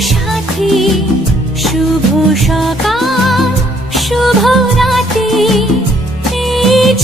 সাথী শুভ সকাল শুভ রাতি।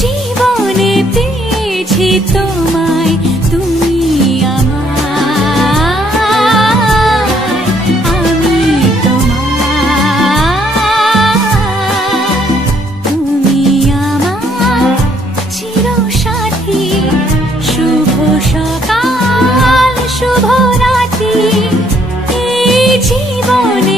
জীবনে পেয়েছি তোমার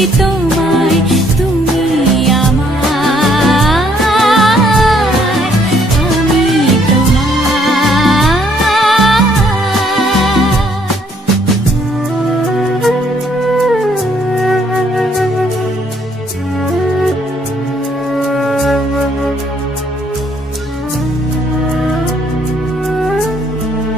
পেয়েছি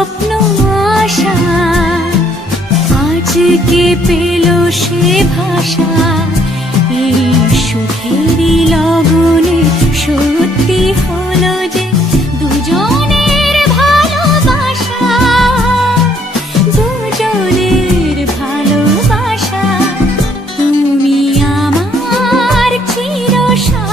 স্বপ্ন আশা। আজকে পেল সে ভাষা? এই